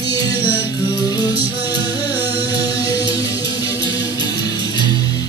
near the coastline.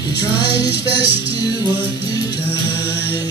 He tried his best to time.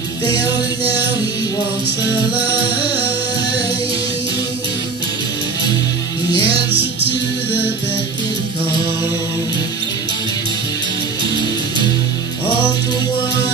He failed and now he walks the line. To the beck call. All for one one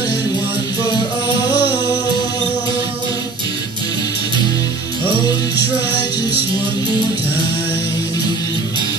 one more time.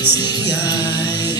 Eye.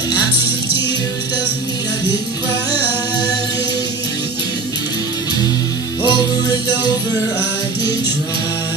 The absence of tears doesn't mean I didn't cry. Over and over I did try.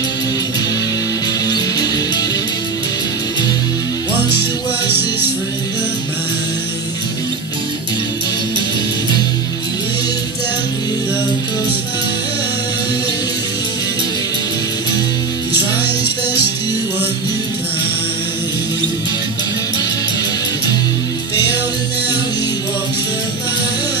Now he walks the line.